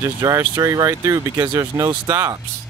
just drive straight right through because there's no stops.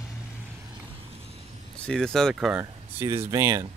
See this other car. See this van.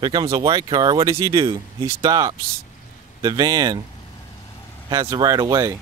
Here comes a white car. What does he do? He stops. The van has the right of way.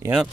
Yep.